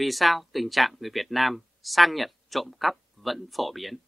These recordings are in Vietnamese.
Vì sao tình trạng người Việt Nam sang Nhật trộm cắp vẫn phổ biến?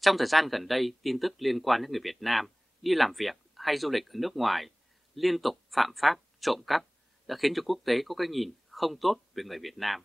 Trong thời gian gần đây, tin tức liên quan đến người Việt Nam đi làm việc hay du lịch ở nước ngoài liên tục phạm pháp trộm cắp đã khiến cho quốc tế có cái nhìn không tốt về người Việt Nam.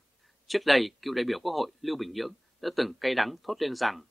Trước đây, cựu đại biểu Quốc hội Lưu Bình Nhưỡng đã từng cay đắng thốt lên rằng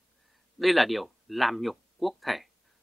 đây là điều làm nhục quốc thể.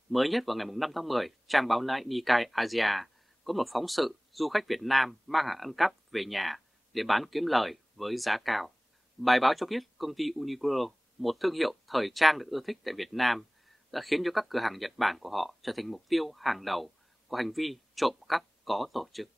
Mới nhất vào ngày 5 tháng 10, trang báo Nikkei Asia có một phóng sự du khách Việt Nam mang hàng ăn cắp về nhà để bán kiếm lời với giá cao. Bài báo cho biết công ty Uniqlo, một thương hiệu thời trang được ưa thích tại Việt Nam, đã khiến cho các cửa hàng Nhật Bản của họ trở thành mục tiêu hàng đầu của hành vi trộm cắp có tổ chức.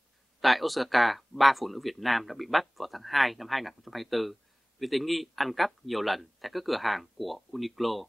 Tại Osaka, ba phụ nữ Việt Nam đã bị bắt vào tháng 2 năm 2024 vì tình nghi ăn cắp nhiều lần tại các cửa hàng của Uniqlo.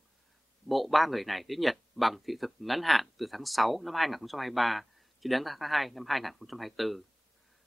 Bộ ba người này đến Nhật bằng thị thực ngắn hạn từ tháng 6 năm 2023 cho đến tháng 2 năm 2024.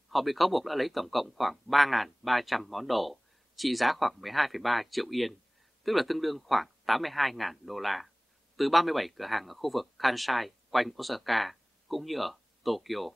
Họ bị cáo buộc đã lấy tổng cộng khoảng 3.300 món đồ, trị giá khoảng 12,3 triệu yên, tức là tương đương khoảng 82.000 đô la, từ 37 cửa hàng ở khu vực Kansai quanh Osaka cũng như ở Tokyo.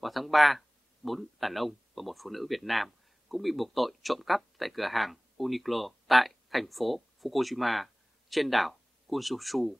Vào tháng 3, 4 đàn ông và một phụ nữ Việt Nam cũng bị buộc tội trộm cắp tại cửa hàng Uniqlo tại thành phố Fukushima trên đảo Kunshu,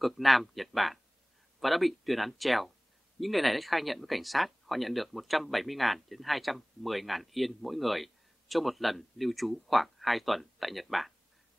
cực Nam Nhật Bản và đã bị tuyên án treo. Những người này đã khai nhận với cảnh sát họ nhận được 170.000 đến 210.000 yên mỗi người cho một lần lưu trú khoảng 2 tuần tại Nhật Bản.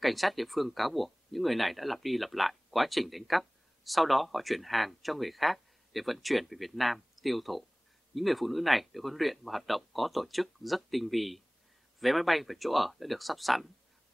Cảnh sát địa phương cáo buộc những người này đã lặp đi lặp lại quá trình đánh cắp, sau đó họ chuyển hàng cho người khác để vận chuyển về Việt Nam tiêu thụ. Những người phụ nữ này được huấn luyện và hoạt động có tổ chức rất tinh vi. Vé máy bay và chỗ ở đã được sắp sẵn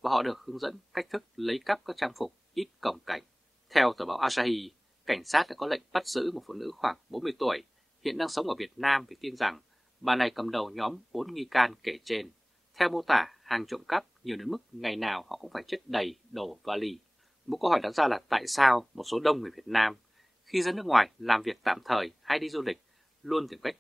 và họ được hướng dẫn cách thức lấy cắp các trang phục ít cổng cảnh. Theo tờ báo Asahi, cảnh sát đã có lệnh bắt giữ một phụ nữ khoảng 40 tuổi hiện đang sống ở Việt Nam vì tin rằng bà này cầm đầu nhóm 4 nghi can kể trên. Theo mô tả, hàng trộm cắp nhiều đến mức ngày nào họ cũng phải chất đầy đồ vali. Một câu hỏi đặt ra là tại sao một số đông người Việt Nam khi ra nước ngoài làm việc tạm thời hay đi du lịch luôn tìm cách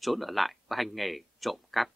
trốn ở lại và hành nghề trộm cắp.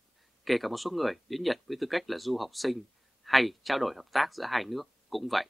Kể cả một số người đến Nhật với tư cách là du học sinh hay trao đổi hợp tác giữa hai nước cũng vậy.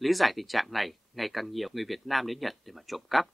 Lý giải tình trạng này ngày càng nhiều người Việt Nam đến Nhật để mà trộm cắp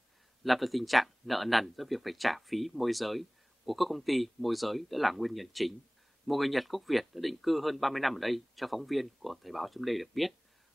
là về tình trạng nợ nần do việc phải trả phí môi giới của các công ty môi giới đã là nguyên nhân chính. Một người Nhật gốc Việt đã định cư hơn 30 năm ở đây cho phóng viên của Thời báo chấm được biết,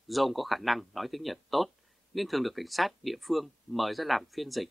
do ông có khả năng nói tiếng Nhật tốt nên thường được cảnh sát địa phương mời ra làm phiên dịch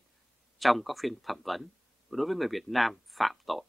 trong các phiên thẩm vấn và đối với người Việt Nam phạm tội.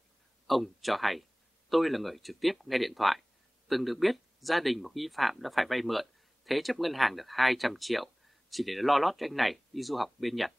Ông cho hay, tôi là người trực tiếp nghe điện thoại, từng được biết gia đình một nghi phạm đã phải vay mượn thế chấp ngân hàng được 200 triệu chỉ để lo lót cho anh này đi du học bên Nhật.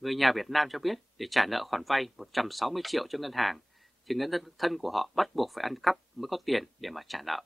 Người nhà Việt Nam cho biết để trả nợ khoản vay 160 triệu cho ngân hàng thì người thân của họ bắt buộc phải ăn cắp mới có tiền để mà trả nợ.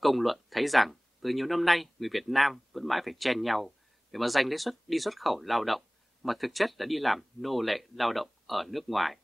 Công luận thấy rằng từ nhiều năm nay, người Việt Nam vẫn mãi phải chen nhau để mà giành lấy xuất đi xuất khẩu lao động, mà thực chất là đi làm nô lệ lao động ở nước ngoài.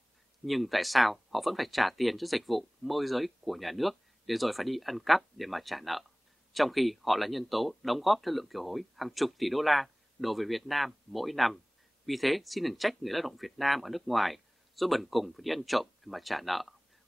Nhưng tại sao họ vẫn phải trả tiền cho dịch vụ môi giới của nhà nước để rồi phải đi ăn cắp để mà trả nợ? Trong khi họ là nhân tố đóng góp cho lượng kiều hối hàng chục tỷ đô la đổ về Việt Nam mỗi năm. Vì thế xin đừng trách người lao động Việt Nam ở nước ngoài rồi bần cùng phải đi ăn trộm để mà trả nợ.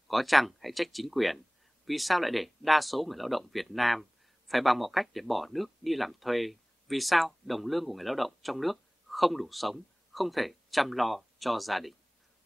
Có chăng hãy trách chính quyền, vì sao lại để đa số người lao động Việt Nam phải bằng một cách để bỏ nước đi làm thuê? Vì sao đồng lương của người lao động trong nước không đủ sống, không thể chăm lo cho gia đình?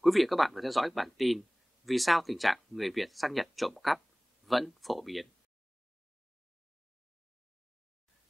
Quý vị và các bạn vừa theo dõi bản tin Vì sao tình trạng người Việt sang Nhật trộm cắp vẫn phổ biến?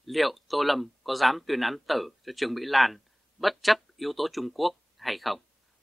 Liệu Tô Lâm có dám tuyên án tử cho Trương Mỹ Lan bất chấp yếu tố Trung Quốc hay không?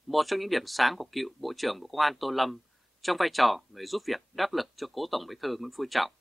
Một trong những điểm sáng của cựu Bộ trưởng Bộ Công an Tô Lâm trong vai trò người giúp việc đắc lực cho cố Tổng Bí thư Nguyễn Phú Trọng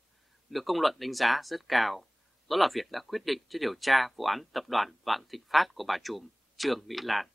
được công luận đánh giá rất cao. Đó là việc đã quyết định cho điều tra vụ án tập đoàn Vạn Thịnh Phát của bà trùm Trương Mỹ Lan.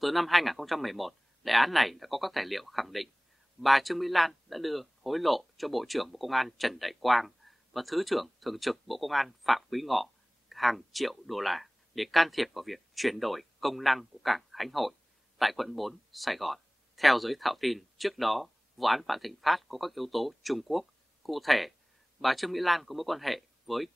Từ năm 2011, đại án này đã có các tài liệu khẳng định bà Trương Mỹ Lan đã đưa hối lộ cho Bộ trưởng Bộ Công an Trần Đại Quang và Thứ trưởng Thường trực Bộ Công an Phạm Quý Ngọ hàng triệu đô la để can thiệp vào việc chuyển đổi công năng của cảng Khánh Hội tại quận 4, Sài Gòn. Theo giới thạo tin, trước đó, vụ án Vạn Thịnh Phát có các yếu tố Trung Quốc. Cụ thể, bà Trương Mỹ Lan có mối quan hệ với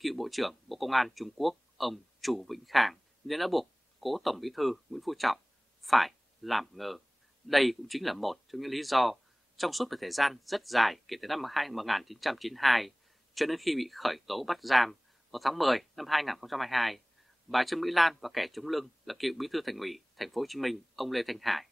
cựu Bộ trưởng Bộ Công an Trung Quốc ông Chủ Vĩnh Khang nên đã buộc cố Tổng Bí thư Nguyễn Phú Trọng phải làm ngờ. Đây cũng chính là một trong những lý do trong suốt một thời gian rất dài kể từ năm 1992 cho đến khi bị khởi tố bắt giam vào tháng 10 năm 2022, bà Trương Mỹ Lan và kẻ chống lưng là cựu bí thư thành ủy thành phố Hồ Chí Minh ông Lê Thanh Hải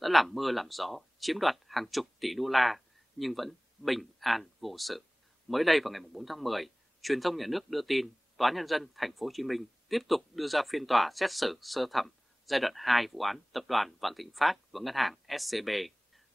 đã làm mưa làm gió, chiếm đoạt hàng chục tỷ đô la nhưng vẫn bình an vô sự. Mới đây vào ngày 4 tháng 10, truyền thông nhà nước đưa tin Tòa nhân dân thành phố Hồ Chí Minh tiếp tục đưa ra phiên tòa xét xử sơ thẩm giai đoạn 2 vụ án tập đoàn Vạn Thịnh Phát và ngân hàng SCB.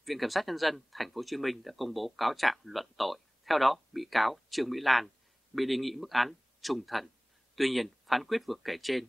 Viện kiểm sát nhân dân thành phố Hồ Chí Minh đã công bố cáo trạng luận tội. Theo đó, bị cáo Trương Mỹ Lan bị đề nghị mức án trung thần. Tuy nhiên, phán quyết vừa kể trên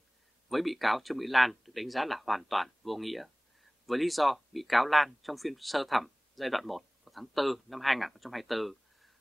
với bị cáo Trương Mỹ Lan được đánh giá là hoàn toàn vô nghĩa. Với lý do bị cáo Lan trong phiên sơ thẩm giai đoạn 1 vào tháng 4 năm 2024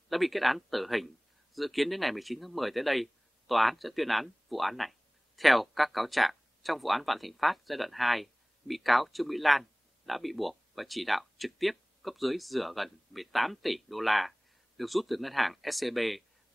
đã bị kết án tử hình, dự kiến đến ngày 19 tháng 10 tới đây, tòa án sẽ tuyên án vụ án này. Theo các cáo trạng, trong vụ án Vạn Thịnh Phát giai đoạn 2, bị cáo Trương Mỹ Lan đã bị buộc và chỉ đạo trực tiếp cấp dưới rửa gần 18 tỷ đô la được rút từ ngân hàng SCB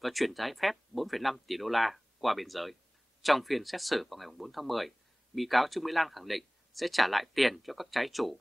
và chuyển trái phép 4,5 tỷ đô la qua biên giới. Trong phiên xét xử vào ngày 4 tháng 10, bị cáo Trương Mỹ Lan khẳng định sẽ trả lại tiền cho các trái chủ.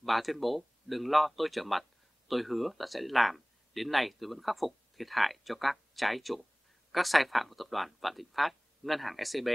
Bà tuyên bố, đừng lo tôi trở mặt, tôi hứa là sẽ làm, đến nay tôi vẫn khắc phục thiệt hại cho các trái chủ. Các sai phạm của tập đoàn Vạn Thịnh Phát, ngân hàng SCB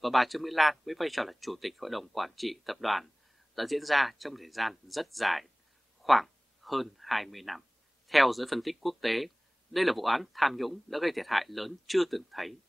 và bà Trương Mỹ Lan với vai trò là chủ tịch hội đồng quản trị tập đoàn đã diễn ra trong thời gian rất dài, khoảng hơn 20 năm. Theo giới phân tích quốc tế, đây là vụ án tham nhũng đã gây thiệt hại lớn chưa từng thấy.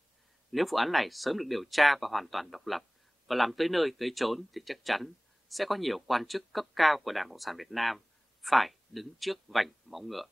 Nếu vụ án này sớm được điều tra và hoàn toàn độc lập và làm tới nơi tới chốn thì chắc chắn sẽ có nhiều quan chức cấp cao của Đảng Cộng sản Việt Nam phải đứng trước vành móng ngựa.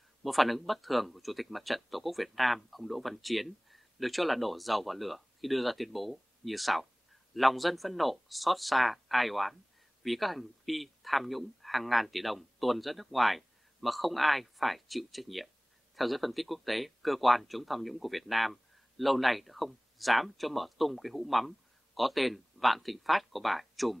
Một phản ứng bất thường của Chủ tịch Mặt trận Tổ quốc Việt Nam ông Đỗ Văn Chiến được cho là đổ dầu vào lửa khi đưa ra tuyên bố như sau. Lòng dân phẫn nộ, xót xa, ai oán vì các hành vi tham nhũng hàng ngàn tỷ đồng tuồn ra nước ngoài mà không ai phải chịu trách nhiệm. Theo giới phân tích quốc tế, cơ quan chống tham nhũng của Việt Nam lâu nay đã không dám cho mở tung cái hũ mắm có tên Vạn Thịnh Phát của bà trùm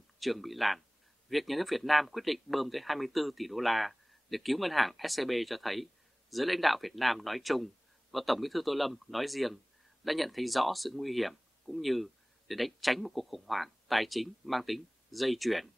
Trương Mỹ Lan. Việc nhà nước Việt Nam quyết định bơm tới 24 tỷ đô la để cứu ngân hàng SCB cho thấy giới lãnh đạo Việt Nam nói chung và Tổng bí thư Tô Lâm nói riêng đã nhận thấy rõ sự nguy hiểm cũng như để đánh tránh một cuộc khủng hoảng tài chính mang tính dây chuyền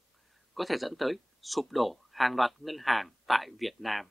có thể dẫn tới sụp đổ hàng loạt ngân hàng tại Việt Nam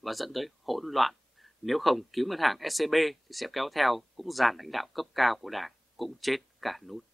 và dẫn tới hỗn loạn. Nếu không, cứu ngân hàng SCB thì sẽ kéo theo cũng dàn lãnh đạo cấp cao của Đảng cũng chết cả nút.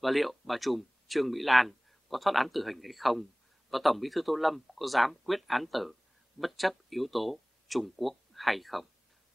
Và liệu bà trùm Trương Mỹ Lan có thoát án tử hình hay không? Và Tổng bí thư Tô Lâm có dám quyết án tử bất chấp yếu tố Trung Quốc hay không?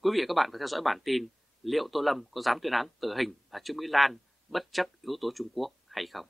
Quý vị và các bạn phải theo dõi bản tin liệu Tô Lâm có dám tuyên án tử hình bà Trương Mỹ Lan bất chấp yếu tố Trung Quốc hay không?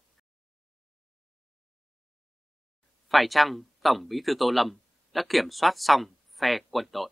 Phải chăng Tổng bí thư Tô Lâm đã kiểm soát xong phe quân đội?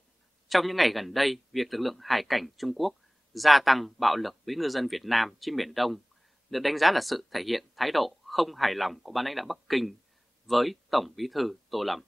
Trong những ngày gần đây, việc lực lượng hải cảnh Trung Quốc gia tăng bạo lực với ngư dân Việt Nam trên Biển Đông được đánh giá là sự thể hiện thái độ không hài lòng của ban lãnh đạo Bắc Kinh với Tổng bí thư Tô Lâm.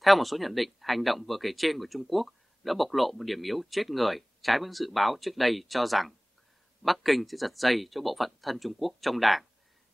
Theo một số nhận định, hành động vừa kể trên của Trung Quốc đã bộc lộ một điểm yếu chết người trái với dự báo trước đây cho rằng Bắc Kinh sẽ giật dây cho bộ phận thân Trung Quốc trong đảng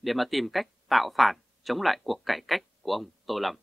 để mà tìm cách tạo phản chống lại cuộc cải cách của ông Tô Lâm.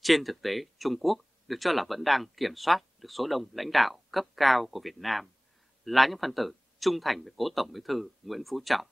Trên thực tế, Trung Quốc được cho là vẫn đang kiểm soát được số đông lãnh đạo cấp cao của Việt Nam là những phần tử trung thành với cố Tổng Bí thư Nguyễn Phú Trọng,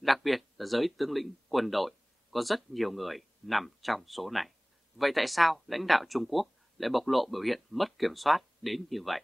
đặc biệt là giới tướng lĩnh quân đội, có rất nhiều người nằm trong số này. Vậy tại sao lãnh đạo Trung Quốc lại bộc lộ biểu hiện mất kiểm soát đến như vậy?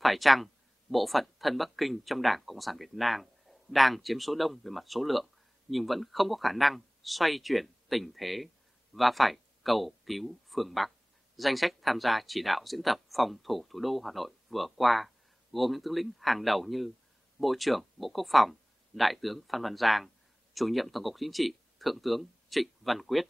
Phải chăng bộ phận thân Bắc Kinh trong Đảng Cộng sản Việt Nam đang chiếm số đông về mặt số lượng nhưng vẫn không có khả năng xoay chuyển tình thế và phải cầu cứu phương Bắc. Danh sách tham gia chỉ đạo diễn tập phòng thủ thủ đô Hà Nội vừa qua gồm những tướng lĩnh hàng đầu như Bộ trưởng Bộ Quốc phòng, Đại tướng Phan Văn Giang, Chủ nhiệm Tổng cục Chính trị Thượng tướng Trịnh Văn Quyết,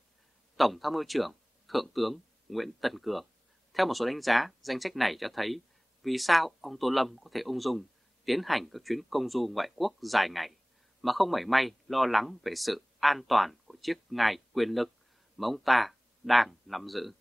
Tổng tham mưu trưởng Thượng tướng Nguyễn Tân Cường. Theo một số đánh giá, danh sách này cho thấy vì sao ông Tô Lâm có thể ung dung tiến hành các chuyến công du ngoại quốc dài ngày mà không mảy may lo lắng về sự an toàn của chiếc ngai quyền lực mà ông ta đang nắm giữ.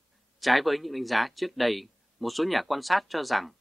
Trái với những đánh giá trước đây, một số nhà quan sát cho rằng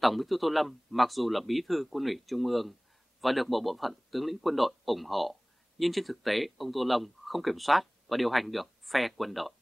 Tổng bí thư Tô Lâm mặc dù là bí thư quân ủy Trung ương và được một bộ phận tướng lĩnh quân đội ủng hộ, nhưng trên thực tế ông Tô Lâm không kiểm soát và điều hành được phe quân đội.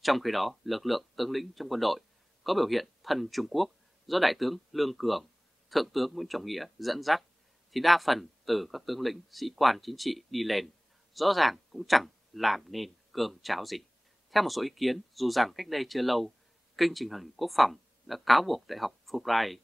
Trong khi đó, lực lượng tướng lĩnh trong quân đội có biểu hiện thân Trung Quốc do Đại tướng Lương Cường, Thượng tướng Nguyễn Trọng Nghĩa dẫn dắt, thì đa phần từ các tướng lĩnh sĩ quan chính trị đi lên, rõ ràng cũng chẳng làm nên cơm cháo gì. Theo một số ý kiến, dù rằng cách đây chưa lâu, kênh truyền hình quốc phòng đã cáo buộc Đại học Fulbright,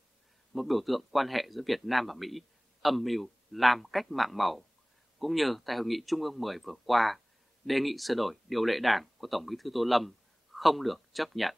một biểu tượng quan hệ giữa Việt Nam và Mỹ, âm mưu làm cách mạng màu, cũng như tại Hội nghị Trung ương 10 vừa qua, đề nghị sửa đổi điều lệ đảng của Tổng bí thư Tô Lâm không được chấp nhận,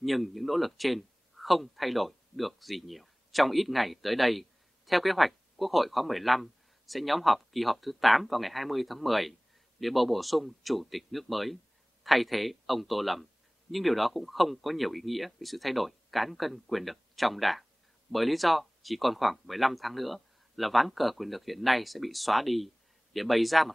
nhưng những nỗ lực trên không thay đổi được gì nhiều. Trong ít ngày tới đây, theo kế hoạch Quốc hội khóa 15 sẽ nhóm họp kỳ họp thứ 8 vào ngày 20 tháng 10 để bầu bổ sung chủ tịch nước mới, thay thế ông Tô Lâm. Nhưng điều đó cũng không có nhiều ý nghĩa về sự thay đổi cán cân quyền lực trong đảng, bởi lý do chỉ còn khoảng 15 tháng nữa là ván cờ quyền lực hiện nay sẽ bị xóa đi để bày ra một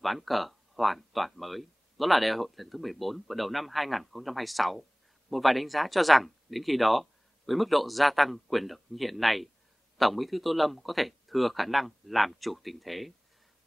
ván cờ hoàn toàn mới. Đó là đại hội lần thứ 14 vào đầu năm 2026. Một vài đánh giá cho rằng đến khi đó, với mức độ gia tăng quyền lực như hiện nay, Tổng bí thư Tô Lâm có thể thừa khả năng làm chủ tình thế.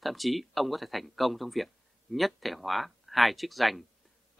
Thậm chí ông có thể thành công trong việc nhất thể hóa hai chức danh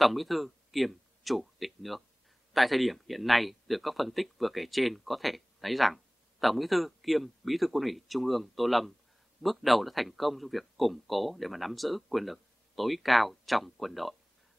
Tổng bí thư kiêm chủ tịch nước. Tại thời điểm hiện nay, từ các phân tích vừa kể trên có thể thấy rằng Tổng bí thư kiêm bí thư quân ủy Trung ương Tô Lâm bước đầu đã thành công trong việc củng cố để mà nắm giữ quyền lực tối cao trong quân đội.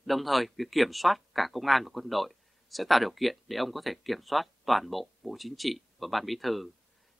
Đồng thời, việc kiểm soát cả công an và quân đội sẽ tạo điều kiện để ông có thể kiểm soát toàn bộ Bộ Chính trị và Ban Bí thư,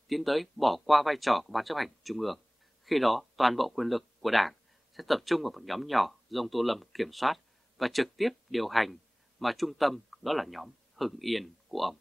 tiến tới bỏ qua vai trò của Ban chấp hành Trung ương. Khi đó, toàn bộ quyền lực của Đảng sẽ tập trung vào một nhóm nhỏ do ông Tô Lâm kiểm soát và trực tiếp điều hành mà trung tâm đó là nhóm Hưng Yên của ông.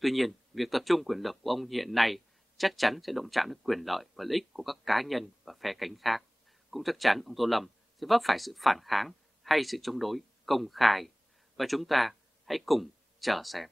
Tuy nhiên, việc tập trung quyền lực của ông hiện nay chắc chắn sẽ động chạm đến quyền lợi và lợi ích của các cá nhân và phe cánh khác. Cũng chắc chắn ông Tô Lâm sẽ vấp phải sự phản kháng hay sự chống đối công khai. Và chúng ta hãy cùng chờ xem.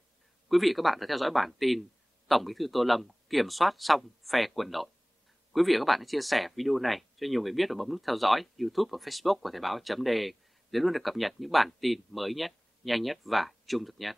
Quý vị các bạn đã theo dõi bản tin Tổng bí thư Tô Lâm kiểm soát xong phe quân đội. Quý vị và các bạn hãy chia sẻ video này cho nhiều người biết và bấm nút theo dõi YouTube và Facebook của Thời báo .de để luôn được cập nhật những bản tin mới nhất, nhanh nhất và trung thực nhất.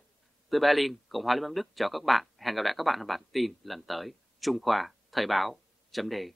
Từ Berlin, Cộng hòa Liên bang Đức chào các bạn. Hẹn gặp lại các bạn ở bản tin lần tới. Trung Khoa Thời báo Chấm đề.